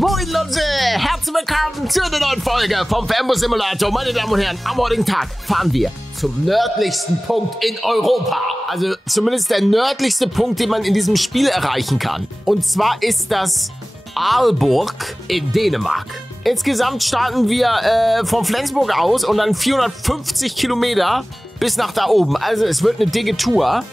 Moin Leute, herzlich willkommen zu einer neuen Folge vom Fernbus Simulator. Meine Damen und Herren, am heutigen Tag fahren wir zum nördlichsten Punkt in Europa. Also zumindest der nördlichste Punkt, den man in diesem Spiel erreichen kann. Und zwar ist das Aalborg in Dänemark. Insgesamt starten wir äh, von Flensburg aus und dann 450 Kilometer bis nach da oben. Also es wird eine dicke Tour.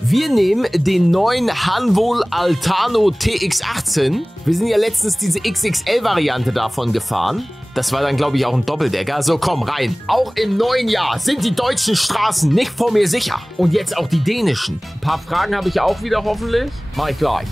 Wir nehmen den neuen Hanvol Altano TX18. Wir sind ja letztens diese XXL-Variante davon gefahren. Das war dann, glaube ich, auch ein Doppeldecker. So, komm rein. Auch im neuen Jahr sind die deutschen Straßen nicht vor mir sicher. Und jetzt auch die dänischen. Ein paar Fragen habe ich auch wieder hoffentlich. Mach ich gleich.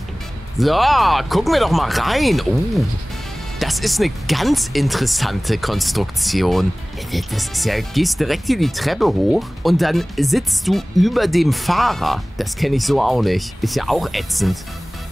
So, gucken wir doch mal rein. Oh, das ist eine ganz interessante Konstruktion. Das ist ja, gehst direkt hier die Treppe hoch und dann sitzt du über dem Fahrer. Das kenne ich so auch nicht. Ist ja auch ätzend.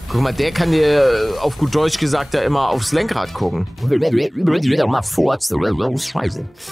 Guck mal, der kann dir auf gut Deutsch gesagt da immer aufs Lenkrad gucken.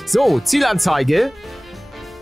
So, Zielanzeige.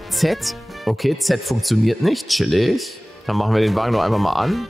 Z. Okay, Z funktioniert nicht. Chillig. Dann machen wir den Wagen noch einfach mal an.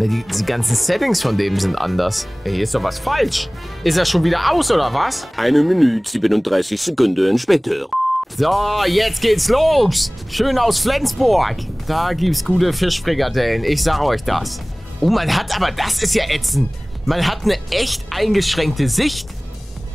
Ne, die, die, ganzen Settings von dem sind anders. Ey, hier ist doch was falsch. Ist er schon wieder aus, oder was? Eine Minute 37 Sekunden später. So, jetzt geht's los. Schön aus Flensburg. Da gibt's gute Fischfrikadellen. Ich sag euch das. Oh, man hat aber, das ist ja ätzend. Man hat eine echt eingeschränkte Sicht.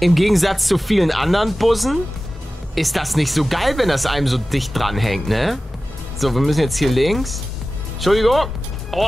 Im Gegensatz zu vielen anderen Bussen. Ist das nicht so geil, wenn das einem so dicht dran hängt, ne? So, wir müssen jetzt hier links. Entschuldigung. Oh,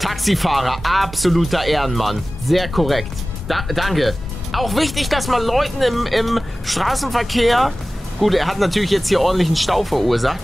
Taxifahrer, absoluter Ehrenmann. Sehr korrekt. Da, danke. Auch wichtig, dass man Leuten im, im Straßenverkehr... Gut, er hat natürlich jetzt hier ordentlichen Stau verursacht.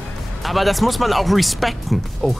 Aber das muss man auch respekten. Oh,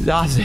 Lase.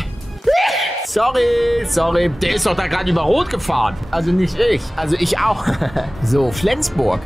Sorry, sorry. Der ist doch da gerade über Rot gefahren. Also nicht ich. Also ich auch. so, Flensburg.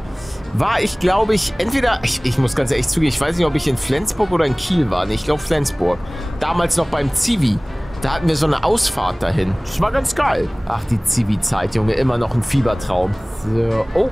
War ich, glaube ich, entweder... Ich, ich muss ganz ehrlich zugeben, ich weiß nicht, ob ich in Flensburg oder in Kiel war. Ich glaube Flensburg. Damals noch beim Zivi. Da hatten wir so eine Ausfahrt dahin. Das war ganz geil. Ach, die Zivi-Zeit, Junge. Immer noch ein Fiebertraum. So. Oh.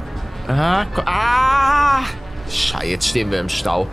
Ah. ah. Scheiße, jetzt stehen wir im Stau.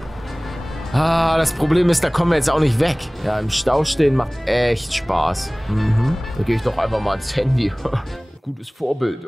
Ah, das Problem ist, da kommen wir jetzt auch nicht weg. Ja, im Stau stehen macht echt Spaß. Mhm. Da gehe ich doch einfach mal ins Handy. Gutes Vorbild.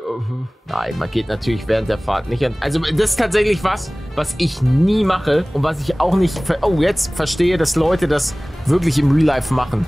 Nein, man geht natürlich während der Fahrt nicht an. Also, das ist tatsächlich was, was ich nie mache und was ich auch nicht. Oh, jetzt verstehe, dass Leute das wirklich im Real Life machen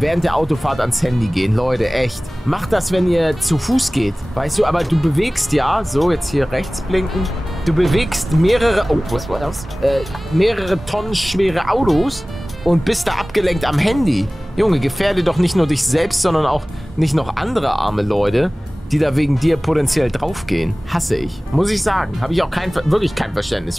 während der Autofahrt ans Handy gehen. Leute, echt. Macht das, wenn ihr zu Fuß geht. Weißt du, aber du bewegst ja, so jetzt hier rechts blinken, du bewegst mehrere, oh, was war das? Äh, mehrere Tonnen schwere Autos und bist da abgelenkt am Handy. Junge, gefährde doch nicht nur dich selbst, sondern auch nicht noch andere arme Leute, die da wegen dir potenziell draufgehen. Hasse ich. Muss ich sagen. Habe ich auch kein, wirklich kein Verständnis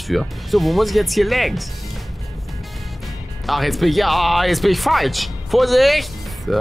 für. So, wo muss ich jetzt hier längs? Ach, jetzt bin ich, ja, jetzt bin ich falsch. Vorsicht! So.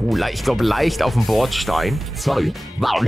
Uh, ich glaube leicht auf dem Bordstein. Sorry. Warum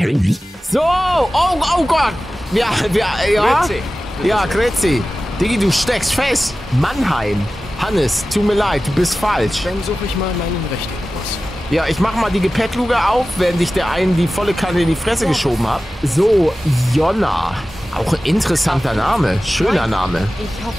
So, oh, oh Gott. Ja, ja, ja. Grüezi. Ja, Grüezi. Digi, du steckst fest. Mannheim. Hannes, tut mir leid, du bist falsch. Dann suche ich mal meinen richtigen Bus. Ja, ich mach mal die Gepäckluge auf, während ich der einen die volle Kanne in die Fresse geschoben habe. So, Jonna. Auch ein interessanter Name. Schöner Name.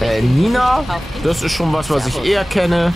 Äh, Nina, das ist schon was, was ich eher kenne.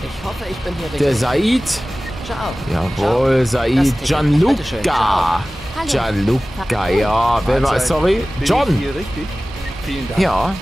Der Said. Jawohl, Said. Gianluca. Gianluca, ja. Wer war, sorry? John. Ja.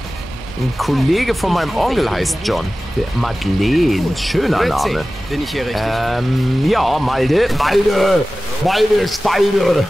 Ein Kollege von meinem Onkel heißt John. Der Madeleine. Schöner Name. Bin ich hier richtig? Ähm, ja, Malde. Malde. Malde, Spalde.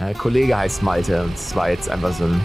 Der Kollege heißt Malte. Und es war jetzt einfach so ein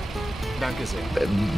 Danke sehr.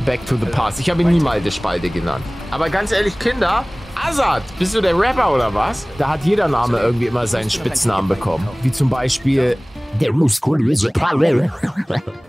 Back to the Past. Ich habe ihn niemals die Spalte genannt. Aber ganz ehrlich, Kinder, Azad, bist du der Rapper oder was? Da hat jeder Name irgendwie immer seinen Spitznamen bekommen. Wie zum Beispiel der.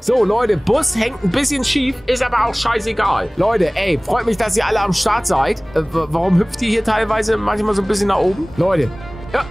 So, Leute, Bus hängt ein bisschen schief, ist aber auch scheißegal. Leute, ey, freut mich, dass ihr alle am Start seid. Äh, warum hüpft ihr hier teilweise manchmal so ein bisschen nach oben? Leute, ja.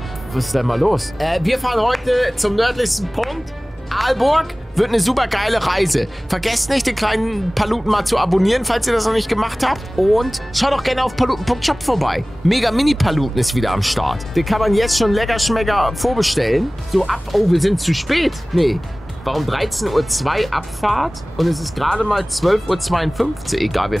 Was ist denn mal los? Äh, wir fahren heute zum nördlichsten Punkt. Aalborg. Wird eine super geile Reise. Vergesst nicht, den kleinen Paluten mal zu abonnieren, falls ihr das noch nicht gemacht habt. Und schaut doch gerne auf paluten.shop vorbei. Mega Mini Paluten ist wieder am Start. Den kann man jetzt schon lecker schmecker vorbestellen. So ab... Oh, wir sind zu spät. Nee, Warum 13.02 Uhr Abfahrt und es ist gerade mal 12.52 Uhr. Egal, wir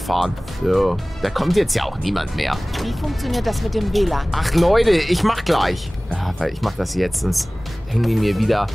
fahren. So, da kommt jetzt ja auch niemand mehr. Wie funktioniert das mit dem WLAN? Ach Leute, ich mach gleich. Ja, weil ich mach das jetzt, sonst hängen die mir wieder.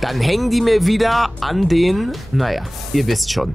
Dann hängen die mir wieder an den. Naja, ihr wisst schon.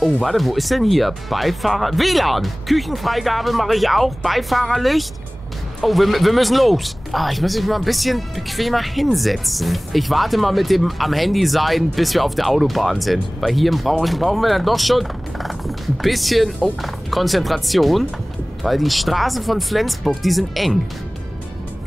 Oh, warte, wo ist denn hier? Beifahrer. WLAN. Küchenfreigabe mache ich auch. Beifahrerlicht. Oh, wir, wir müssen los. Ah, ich muss mich mal ein bisschen bequemer hinsetzen. Ich warte mal mit dem am Handy sein, bis wir auf der Autobahn sind. Weil hier brauchen, brauchen wir dann doch schon ein bisschen oh, Konzentration. Weil die Straßen von Flensburg, die sind eng.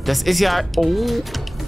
Das ist ja... Oh,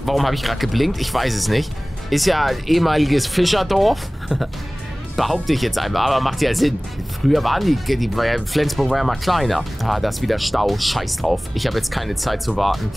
warum habe ich gerade geblinkt? Ich weiß es nicht. Ist ja ein ehemaliges Fischerdorf. Behaupte ich jetzt einfach, aber macht ja Sinn. Früher waren die, die ja, Flensburg war ja mal kleiner. Ah, da ist wieder Stau. Scheiß drauf. Ich habe jetzt keine Zeit zu warten.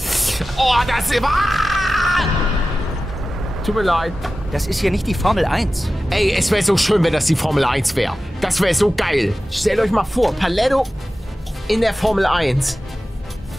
Oh, das ist... Ah! Tut mir leid. Das ist hier nicht die Formel 1. Ey, es wäre so schön, wenn das die Formel 1 wäre. Das wäre so geil. Stellt euch mal vor, Paletto in der Formel 1.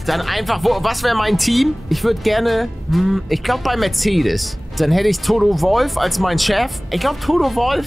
Dann einfach, wo, was wäre mein Team? Ich würde gerne, hm, ich glaube bei Mercedes. Dann hätte ich Toto Wolf als mein Chef. Ich glaube Toto Wolf,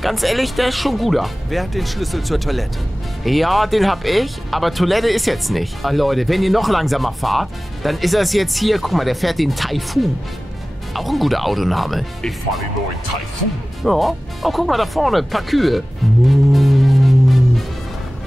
ganz ehrlich, der ist schon guter. Wer hat den Schlüssel zur Toilette? Ja, den hab ich, aber Toilette ist jetzt nicht. Ah, Leute, wenn ihr noch langsamer fahrt, dann ist das jetzt hier, guck mal, der fährt den Typhoon. Auch ein guter Autoname. Ich fahre den neuen Typhoon. Ja. Oh, guck mal da vorne, ein paar Kühe.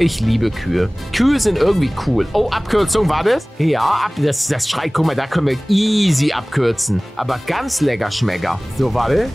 Ich liebe Kühe. Kühe sind irgendwie cool. Oh, Abkürzung, war das? Ja, ab, das, das schreit, guck mal, da können wir easy abkürzen. Aber ganz lecker Schmecker. So, warte.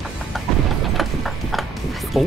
Oh.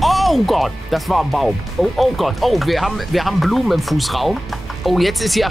oh Gott, das war ein Baum. Oh, oh Gott, oh, wir haben, wir haben Blumen im Fußraum. Oh, jetzt ist hier...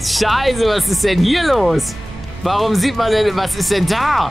Scheiße, was ist denn hier los? Warum sieht man denn, was ist denn da?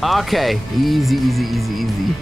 Okay, easy, easy, easy, easy.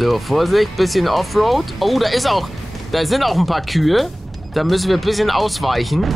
So, Vorsicht, bisschen Offroad. Oh, da ist auch, da sind auch ein paar Kühe. Da müssen wir ein bisschen ausweichen.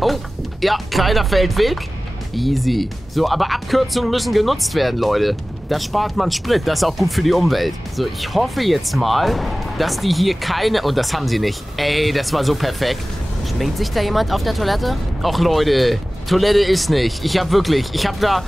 Oh, ja, kleiner Feldweg. Easy. So, aber Abkürzungen müssen genutzt werden, Leute. Da spart man Sprit. Das ist auch gut für die Umwelt. So, ich hoffe jetzt mal, dass die hier keine... Und das haben sie nicht. Ey, das war so perfekt. Schminkt sich da jemand auf der Toilette? Och Leute, Toilette ist nicht. Ich habe wirklich, ich habe da,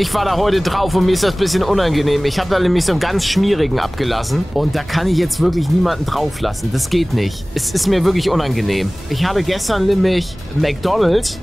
ich war da heute drauf und mir ist das ein bisschen unangenehm. Ich habe da nämlich so einen ganz schmierigen abgelassen und da kann ich jetzt wirklich niemanden drauf lassen. Das geht nicht. Es ist mir wirklich unangenehm. Ich habe gestern nämlich McDonald's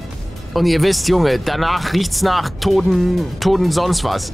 und ihr wisst, Junge, danach riecht's nach Toten, Toten sonst was.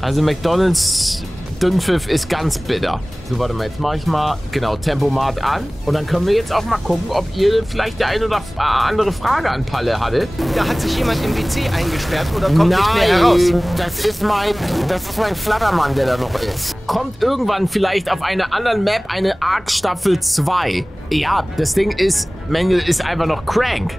Also McDonald's Dünnpfiff ist ganz bitter. So, warte mal, jetzt mache ich mal, genau, Tempomat an. Und dann können wir jetzt auch mal gucken, ob ihr vielleicht der eine oder äh, andere Frage an Palle hattet. Da hat sich jemand im WC eingesperrt oder kommt Nein, nicht mehr heraus. das ist mein, das ist mein Flattermann, der da noch ist. Kommt irgendwann vielleicht auf einer anderen Map eine Arc Staffel 2. Ja, das Ding ist, Mengel ist einfach noch crank.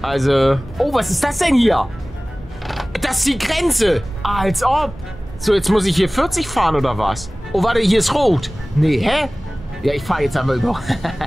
Also, oh, was ist das denn hier? Das ist die Grenze. Als ob. So, jetzt muss ich hier 40 fahren oder was? Oh, warte, hier ist rot. Nee, hä? Ja, ich fahre jetzt einfach über...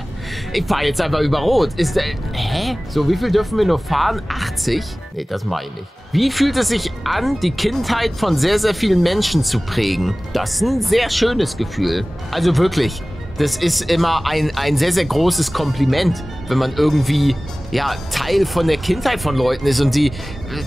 ich fahre jetzt einfach über Rot. Ist der... Hä? So, wie viel dürfen wir nur fahren? 80? Nee, das meine ich nicht. Wie fühlt es sich an, die Kindheit von sehr, sehr vielen Menschen zu prägen? Das ist ein sehr schönes Gefühl. Also wirklich, das ist immer ein, ein sehr, sehr großes Kompliment, wenn man irgendwie, ja, Teil von der Kindheit von Leuten ist. Und die,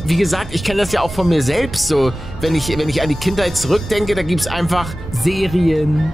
wie gesagt, ich kenne das ja auch von mir selbst so. Wenn ich, wenn ich an die Kindheit zurückdenke, da gibt es einfach Serien,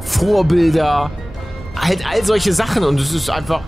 Vorbilder, halt all solche Sachen. Und es ist einfach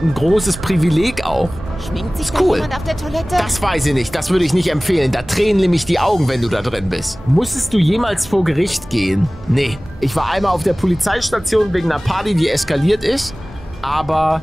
ein großes Privileg auch. Schminkt sich da cool. jemand auf der Toilette? Das weiß ich nicht. Das würde ich nicht empfehlen. Da tränen nämlich die Augen, wenn du da drin bist. Musstest du jemals vor Gericht gehen? Nee. Ich war einmal auf der Polizeistation wegen einer Party, die eskaliert ist. Aber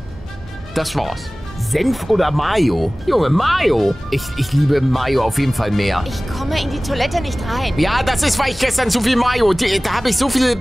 das war's. Senf oder Mayo? Junge, Mayo. Ich, ich liebe Mayo auf jeden Fall mehr. ich komme in die Toilette nicht rein. Ja, das ist, weil ich gestern zu viel Mayo. Die, da habe ich so viel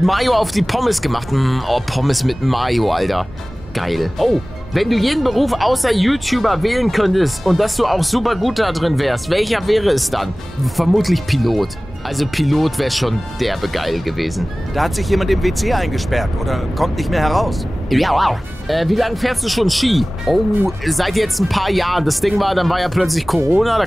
Mayo auf die Pommes gemacht. Mm, oh, Pommes mit Mayo, Alter. Geil. Oh, wenn du jeden Beruf außer YouTuber wählen könntest und dass du auch super gut da drin wärst, welcher wäre es dann? Vermutlich Pilot. Also Pilot wäre schon derbe geil gewesen. Da hat sich jemand im WC eingesperrt oder kommt nicht mehr heraus. Ja, wow. Äh, wie lange fährst du schon Ski? Oh, seit jetzt ein paar Jahren. Das Ding war, dann war ja plötzlich Corona, da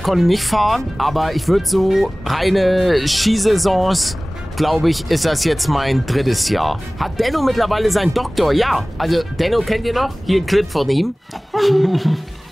konnte ich nicht fahren. Aber ich würde so reine Skisaisons, glaube ich, ist das jetzt mein drittes Jahr. Hat Denno mittlerweile seinen Doktor? Ja. Also, Denno kennt ihr noch? Hier ein Clip von ihm.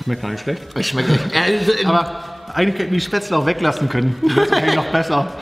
Schmeckt gar nicht schlecht. Ich schmecke nicht. Aber eigentlich hätten die Spätzle auch weglassen können. Das wäre eigentlich noch besser.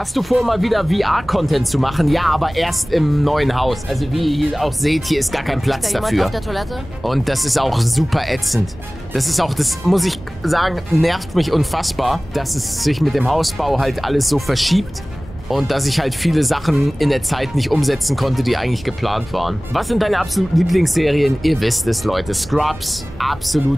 Hast du vor, mal wieder VR-Content zu machen? Ja, aber erst im neuen Haus. Also wie ihr hier auch seht, hier ist gar kein Platz da dafür. auf der Toilette? Und das ist auch super ätzend. Das ist auch, das muss ich sagen, nervt mich unfassbar, dass es sich mit dem Hausbau halt alles so verschiebt. Und dass ich halt viele Sachen in der Zeit nicht umsetzen konnte, die eigentlich geplant waren. Was sind deine absoluten Lieblingsserien? Ihr wisst es, Leute. Scrubs, absolut.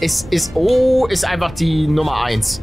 Es ist, oh, ist einfach die Nummer eins.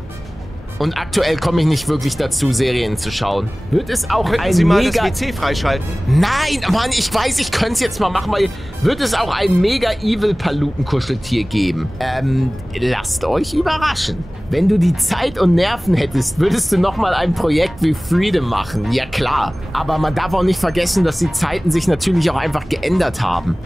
Und aktuell komme ich nicht wirklich dazu, Serien zu schauen. Wird es auch Könnten ein Sie mal mega... das WC freischalten? Nein, Mann, ich weiß, ich könnte es jetzt mal machen, weil wird es auch ein mega evil Paluten-Kuscheltier geben. Ähm, lasst euch überraschen. Wenn du die Zeit und Nerven hättest, würdest du nochmal ein Projekt wie Freedom machen. Ja klar. Aber man darf auch nicht vergessen, dass die Zeiten sich natürlich auch einfach geändert haben.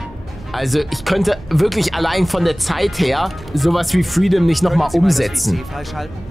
Also ich könnte wirklich allein von der Zeit her sowas wie Freedom nicht nochmal umsetzen.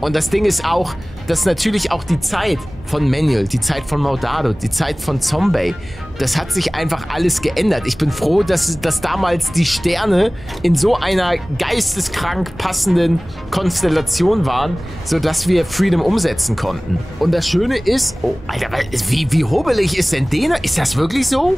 Und das Ding ist auch, dass natürlich auch die Zeit von Manuel, die Zeit von Maudado, die Zeit von Zombie, das hat sich einfach alles geändert. Ich bin froh, dass, dass damals die Sterne in so einer geisteskrank passenden Konstellation waren, sodass wir Freedom umsetzen konnten. Und das Schöne ist, oh, Alter, wie, wie hobelig ist denn den? Ist das wirklich so?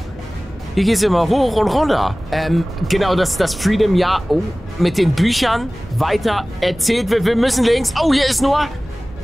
Hier geht's immer hoch und runter. Ähm, genau, dass das Freedom ja oh, mit den Büchern weiter erzählt wird. Wir müssen links. Oh, hier ist nur.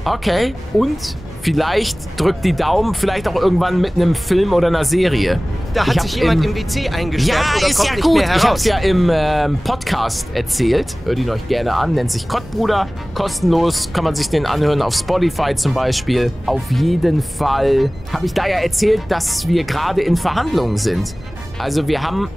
Okay. Und vielleicht drückt die Daumen, vielleicht auch irgendwann mit einem Film oder einer Serie. Da Ich hat sich jemand im- im WC eingesperrt ja, oder ist kommt ja nicht gut. mehr Ich heraus. hab's ja im ähm, Podcast erzählt. Hört ihn euch gerne an. Nennt sich Kottbruder. Kostenlos kann man sich den anhören auf Spotify zum Beispiel. Auf jeden Fall habe ich da ja erzählt, dass wir gerade in Verhandlungen sind. Also wir haben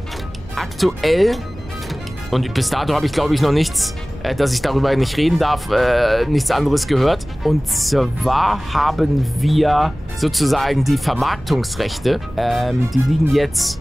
aktuell und bis dato habe ich, glaube ich, noch nichts, äh, dass ich darüber nicht reden darf, äh, nichts anderes gehört. Und zwar haben wir sozusagen die Vermarktungsrechte. Ähm, die liegen jetzt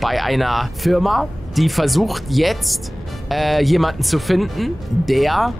bei einer Firma, die versucht jetzt äh, jemanden zu finden, der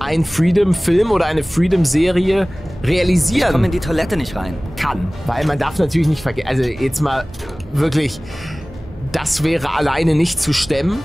einen Freedom-Film oder eine Freedom-Serie realisieren Komm in die Toilette nicht rein. kann. Weil man darf natürlich nicht vergessen, also jetzt mal wirklich, das wäre alleine nicht zu stemmen.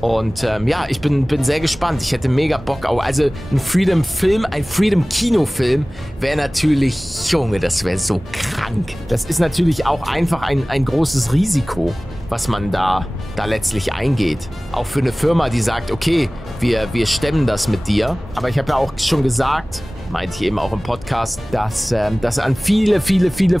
Und ähm, ja, ich bin, bin sehr gespannt. Ich hätte mega Bock auf. Also ein Freedom-Film, ein Freedom-Kinofilm wäre natürlich, Junge, das wäre so krank. Das ist natürlich auch einfach ein, ein großes Risiko, was man da, da letztlich eingeht. Auch für eine Firma, die sagt, okay, wir, wir stemmen das mit dir. Aber ich habe ja auch schon gesagt, meinte ich eben auch im Podcast, dass ähm, das an viele, viele, viele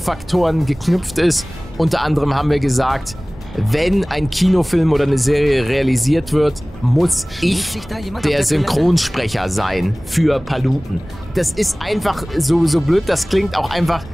Faktoren geknüpft ist. Unter anderem haben wir gesagt, wenn ein Kinofilm oder eine Serie realisiert wird, muss ich der? Synchronsprecher sein für Paluten. Das ist einfach, so, so blöd das klingt, auch einfach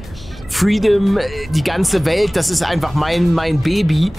Freedom, äh, die ganze Welt, das ist einfach mein, mein Baby.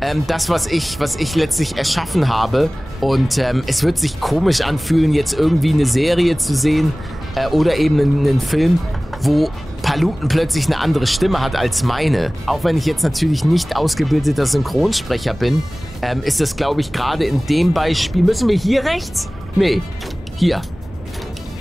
Ähm, das, was ich, was ich letztlich erschaffen habe. Und ähm, es wird sich komisch anfühlen, jetzt irgendwie eine Serie zu sehen äh, oder eben einen, einen Film, wo Paluten plötzlich eine andere Stimme hat als meine. Auch wenn ich jetzt natürlich nicht ausgebildeter Synchronsprecher bin, ähm, ist das, glaube ich, gerade in dem Beispiel. Müssen wir hier rechts? Nee, hier.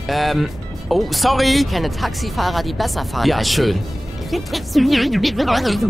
Ähm, oh, sorry. Ich kenne Taxifahrer, die besser fahren Ja, schön.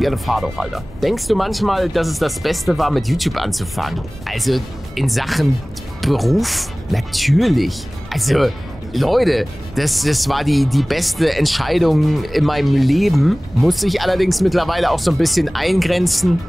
Ja, dann fahr doch, Alter. Denkst du manchmal, dass es das Beste war, mit YouTube anzufangen? Also in Sachen Beruf? Natürlich. Also, Leute, das, das war die, die beste Entscheidung in meinem Leben. Muss ich allerdings mittlerweile auch so ein bisschen eingrenzen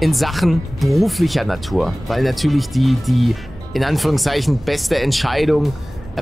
in Sachen beruflicher Natur. Weil natürlich die, die in Anführungszeichen beste Entscheidung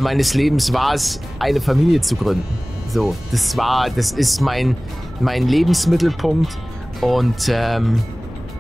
meines Lebens war es, eine Familie zu gründen. So, das war, das ist mein, mein Lebensmittelpunkt und ähm,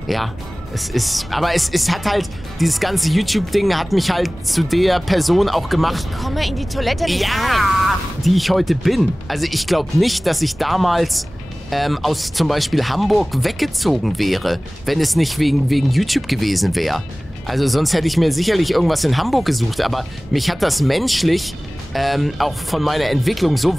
ja, es ist, aber es, es hat halt, dieses ganze YouTube-Ding hat mich halt zu der Person auch gemacht, Ich komme in die Toilette nicht rein. ja, die ich heute bin. Also ich glaube nicht, dass ich damals ähm, aus zum Beispiel Hamburg weggezogen wäre, wenn es nicht wegen, wegen YouTube gewesen wäre. Also sonst hätte ich mir sicherlich irgendwas in Hamburg gesucht, aber mich hat das menschlich ähm, auch von meiner Entwicklung so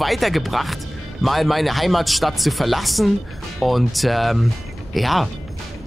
weitergebracht, mal meine Heimatstadt zu verlassen und ähm, ja,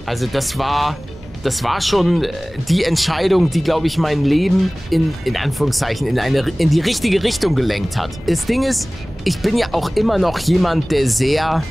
also das war, das war schon äh, die Entscheidung, die, glaube ich, mein Leben in, in Anführungszeichen in, eine, in die richtige Richtung gelenkt hat. Das Ding ist, ich bin ja auch immer noch jemand, der sehr,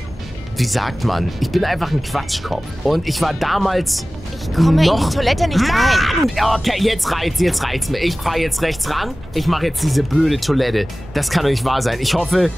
wie sagt man, ich bin einfach ein Quatschkopf. Und ich war damals Ich komme in noch- die Toilette nicht rein. Okay, jetzt reizt, jetzt reizt mir. Ich fahre jetzt rechts ran. Ich mache jetzt diese blöde Toilette. Das kann doch nicht wahr sein. Ich hoffe,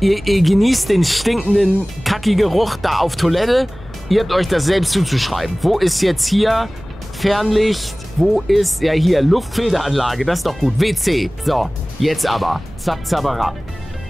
ihr, ihr genießt den stinkenden Kacki-Geruch da auf Toilette. Ihr habt euch das selbst zuzuschreiben. Wo ist jetzt hier Fernlicht? Wo ist, ja hier, Luftfilteranlage, das ist doch gut. WC. So, jetzt aber. Zap, zabara.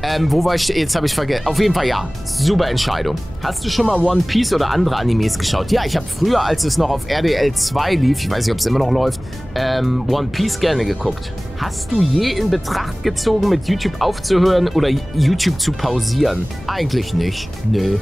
Ähm, wo war ich? Jetzt habe ich vergessen. Auf jeden Fall ja. Super Entscheidung. Hast du schon mal One Piece oder andere Animes geschaut? Ja, ich habe früher, als es noch auf RDL 2 lief, ich weiß nicht, ob es immer noch läuft, ähm, One Piece gerne geguckt. Hast du je in Betracht gezogen, mit YouTube aufzuhören oder YouTube zu pausieren? Eigentlich nicht. Nö.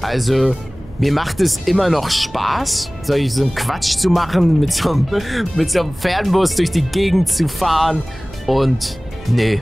Also, mir macht es immer noch Spaß, solch so einen Quatsch zu machen, mit so, einem, mit so einem Fernbus durch die Gegend zu fahren. Und nee.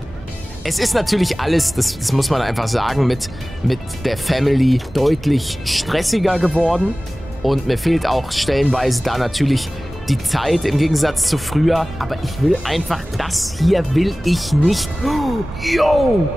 Es ist natürlich alles, das, das muss man einfach sagen, mit, mit der Family deutlich stressiger geworden. Und mir fehlt auch stellenweise da natürlich die Zeit im Gegensatz zu früher. Aber ich will einfach, das hier will ich nicht. Yo!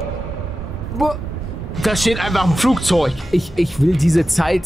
Da steht einfach ein Flugzeug. Ich, ich will diese Zeit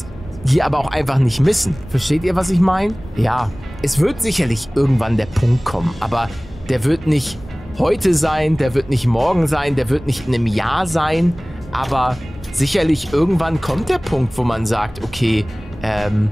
hier aber auch einfach nicht missen. Versteht ihr, was ich meine? Ja, es wird sicherlich irgendwann der Punkt kommen, aber der wird nicht heute sein, der wird nicht morgen sein, der wird nicht in einem Jahr sein, aber sicherlich irgendwann kommt der Punkt, wo man sagt, okay, ähm,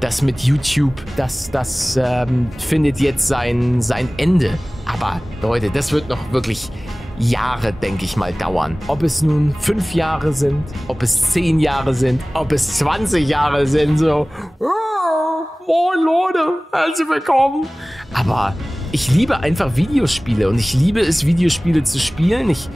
das mit YouTube, das, das ähm, findet jetzt sein, sein Ende. Aber Leute, das wird noch wirklich Jahre, denke ich mal, dauern. Ob es nun fünf Jahre sind, ob es zehn Jahre sind, ob es 20 Jahre sind, so. Oh, moin Leute, herzlich willkommen. Aber ich liebe einfach Videospiele und ich liebe es, Videospiele zu spielen. Ich,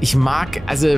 ich mag, also,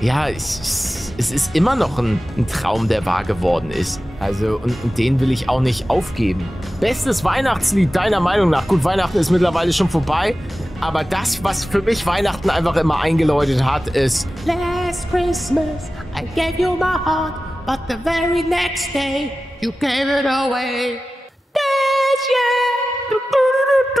ja, ich, es ist immer noch ein, ein, Traum, der wahr geworden ist. Also, und, und, den will ich auch nicht aufgeben. Bestes Weihnachtslied deiner Meinung nach? Gut, Weihnachten ist mittlerweile schon vorbei, aber das, was für mich Weihnachten einfach immer eingeläutet hat, ist Last Christmas I gave you my heart, but the very next day you gave it away.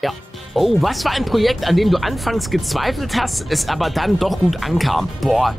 Ja. Oh, was für ein Projekt, an dem du anfangs gezweifelt hast, es aber dann doch gut ankam. Boah,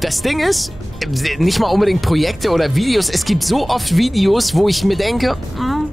das Ding ist, nicht mal unbedingt Projekte oder Videos. Es gibt so oft Videos, wo ich mir denke, hm,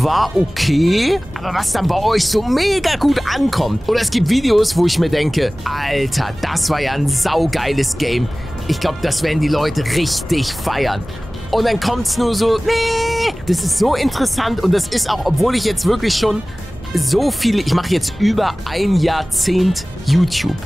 war okay, aber was dann bei euch so mega gut ankommt. Oder es gibt Videos, wo ich mir denke, Alter, das war ja ein saugeiles Game. Ich glaube, das werden die Leute richtig feiern. Und dann kommt es nur so, nee, das ist so interessant und das ist auch, obwohl ich jetzt wirklich schon so viele, ich mache jetzt über ein Jahrzehnt YouTube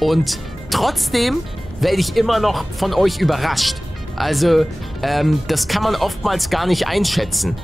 und trotzdem werde ich immer noch von euch überrascht. Also, ähm, das kann man oftmals gar nicht einschätzen.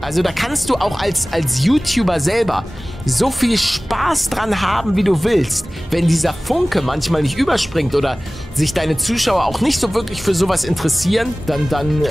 Also da kannst du auch als, als YouTuber selber so viel Spaß dran haben, wie du willst. Wenn dieser Funke manchmal nicht überspringt oder sich deine Zuschauer auch nicht so wirklich für sowas interessieren, dann, dann äh,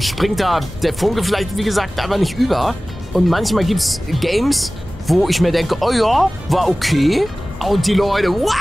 springt da der Funke vielleicht, wie gesagt, einfach nicht über. Und manchmal gibt es Games, wo ich mir denke, oh ja, war okay. Und die Leute, wow!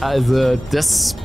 Also das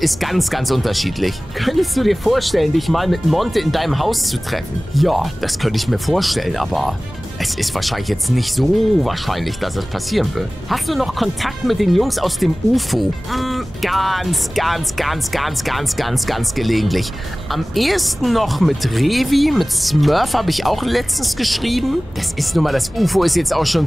ist ganz, ganz unterschiedlich. Könntest du dir vorstellen, dich mal mit Monte in deinem Haus zu treffen? Ja, das könnte ich mir vorstellen, aber es ist wahrscheinlich jetzt nicht so wahrscheinlich, dass es passieren wird. Hast du noch Kontakt mit den Jungs aus dem UFO? Mm, ganz, ganz, ganz, ganz, ganz, ganz, ganz gelegentlich. Am ehesten noch mit Revi, mit Smurf habe ich auch letztens geschrieben. Das ist nun mal, das UFO ist jetzt auch schon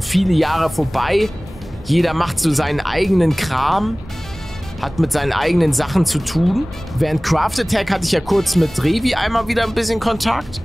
viele Jahre vorbei. Jeder macht so seinen eigenen Kram hat mit seinen eigenen Sachen zu tun. Während Craft Attack hatte ich ja kurz mit Revi einmal wieder ein bisschen Kontakt.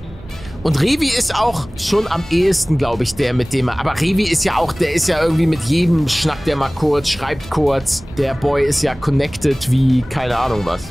Und Revi ist auch schon am ehesten, glaube ich, der mit dem er. Aber Revi ist ja auch, der ist ja irgendwie mit jedem schnackt der mal kurz, schreibt kurz. Der Boy ist ja connected wie keine Ahnung was.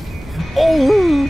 Oh!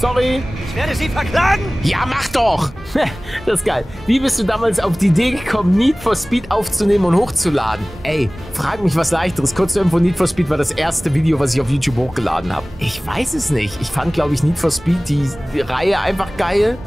Sorry. Ich werde Sie verklagen. Ja, mach doch. das ist geil. Wie bist du damals auf die Idee gekommen, Need for Speed aufzunehmen und hochzuladen? Ey, frag mich was leichteres. Kurz zur Info, Need for Speed war das erste Video, was ich auf YouTube hochgeladen habe. Ich weiß es nicht. Ich fand, glaube ich, Need for Speed die, die Reihe einfach geil.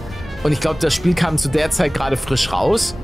Und ich glaube, das Spiel kam zu der Zeit gerade frisch raus.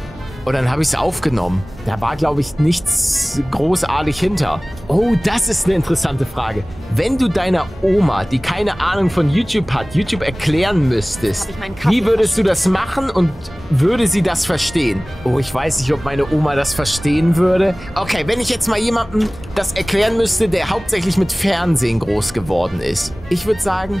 Und dann habe ich es aufgenommen. Da war, glaube ich, nichts großartig hinter. Oh, das ist eine interessante Frage. Wenn du deiner Oma, die keine Ahnung von YouTube hat, YouTube erklären müsstest, wie würdest du das machen und würde sie das verstehen? Oh, ich weiß nicht, ob meine Oma das verstehen würde. Okay, wenn ich jetzt mal jemandem das erklären müsste, der hauptsächlich mit Fernsehen groß geworden ist. Ich würde sagen,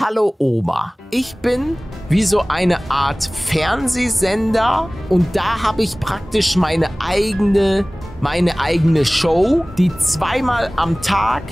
hallo Oma. Ich bin wie so eine Art Fernsehsender und da habe ich praktisch meine eigene meine eigene Show, die zweimal am Tag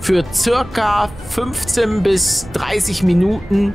für circa 15 bis 30 Minuten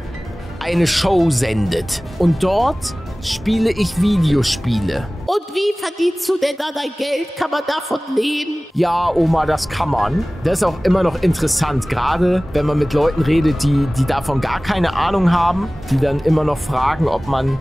eine Show sendet. Und dort spiele ich Videospiele. Und wie verdienst du denn da dein Geld? Kann man davon leben? Ja, Oma, das kann man. Das ist auch immer noch interessant, gerade wenn man mit Leuten redet, die, die davon gar keine Ahnung haben, die dann immer noch fragen, ob man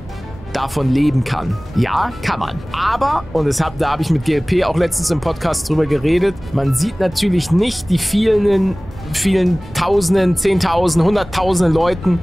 davon leben kann. Ja, kann man. Aber, und das hab, da habe ich mit GLP auch letztens im Podcast drüber geredet, man sieht natürlich nicht die vielen, vielen Tausenden, Zehntausenden, Hunderttausenden Leuten,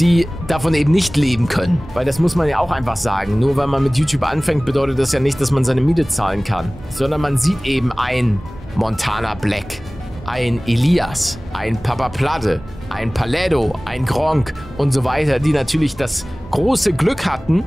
die davon eben nicht leben können. Weil das muss man ja auch einfach sagen. Nur weil man mit YouTube anfängt, bedeutet das ja nicht, dass man seine Miete zahlen kann. Sondern man sieht eben ein Montana Black, ein Elias, ein Papa Platte, ein Paletto, ein Gronk und so weiter, die natürlich das große Glück hatten,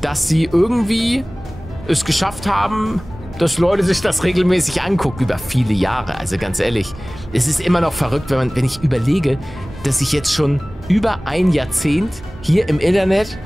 dass sie irgendwie es geschafft haben, dass Leute sich das regelmäßig angucken über viele Jahre. Also ganz ehrlich, es ist immer noch verrückt, wenn, man, wenn ich überlege, dass ich jetzt schon über ein Jahrzehnt hier im Internet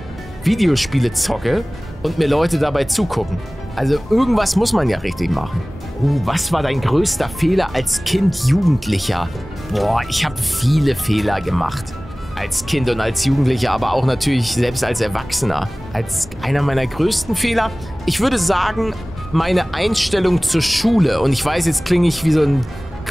Videospiele zocke und mir Leute dabei zugucken. Also irgendwas muss man ja richtig machen. Uh, was war dein größter Fehler als Kind, Jugendlicher? Boah, ich habe viele Fehler gemacht. Als Kind und als Jugendlicher, aber auch natürlich selbst als Erwachsener. Als einer meiner größten Fehler, ich würde sagen, meine Einstellung zur Schule. Und ich weiß, jetzt klinge ich wie so ein...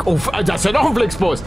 Oh, da ist ja noch ein Flixbus.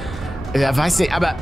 Ja, weiß nicht, aber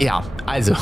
ja, also.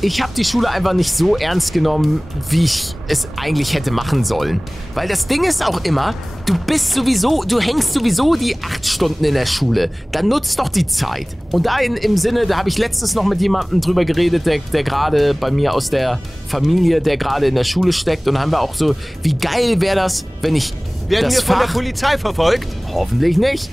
Ich habe die Schule einfach nicht so ernst genommen, wie ich es eigentlich hätte machen sollen. Weil das Ding ist auch immer, du bist sowieso, du hängst sowieso die acht Stunden in der Schule. Dann nutzt doch die Zeit. Und da in, im Sinne, da habe ich letztens noch mit jemandem drüber geredet, der, der gerade bei mir aus der Familie, der gerade in der Schule steckt. Und haben wir auch so, wie geil wäre das, wenn ich Werden das wir von Fach, der Polizei verfolgt? Hoffentlich nicht.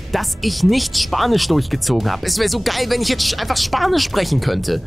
Dass ich nicht Spanisch durchgezogen habe. Es wäre so geil, wenn ich jetzt einfach Spanisch sprechen könnte.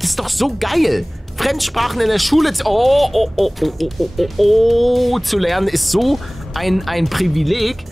Das ist doch so geil. Fremdsprachen in der Schule zu, oh, oh, oh, oh, oh, oh, oh, oh, zu lernen ist so ein, ein Privileg.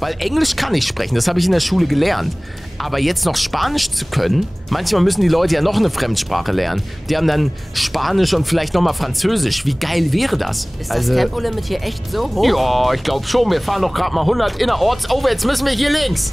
Weil Englisch kann ich sprechen, das habe ich in der Schule gelernt. Aber jetzt noch Spanisch zu können, manchmal müssen die Leute ja noch eine Fremdsprache lernen. Die haben dann Spanisch und vielleicht nochmal Französisch. Wie geil wäre das? Ist Also- das Tempolimit hier echt so hoch? ja, ich glaube schon. Wir fahren noch gerade mal 100 innerorts. Oh, jetzt müssen wir hier links.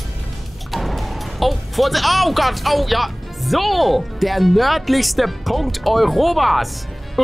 Oh, Vorsicht. Oh Gott. Oh, ja. So, der nördlichste Punkt Europas. Äh,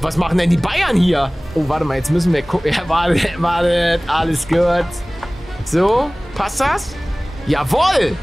was machen denn die Bayern hier? Oh, warte mal, jetzt müssen wir gucken. Ja, wartet, wartet. Alles gut. So, passt das? Jawohl.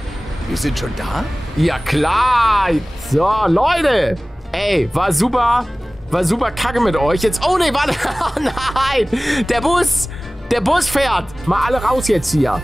Wir sind schon da? Ja, klar. So, Leute. Ey, war super. War super kacke mit euch. Jetzt, oh nee, warte. Oh nein. Der Bus. Der Bus fährt. Mal alle raus jetzt hier.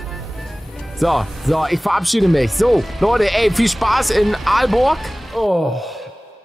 So, so, ich verabschiede mich. So, Leute, ey, viel Spaß in Aalborg. Oh.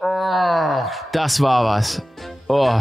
oh. Das war was. Oh.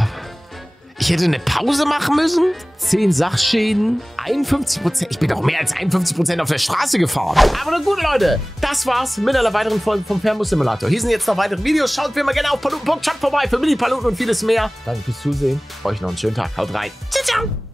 Ich hätte eine Pause machen müssen. 10 Sachschäden, 51 Prozent. Ich bin doch mehr als 51 Prozent auf der Straße gefahren. Aber na gut, Leute. Das war's mit einer weiteren Folge vom Fernbus Simulator. Hier sind jetzt noch weitere Videos. Schaut wie immer gerne auf paluten.chat vorbei für Mini-Paluten und vieles mehr. Danke fürs Zusehen. Euch noch einen schönen Tag. Haut rein. Ciao, ciao.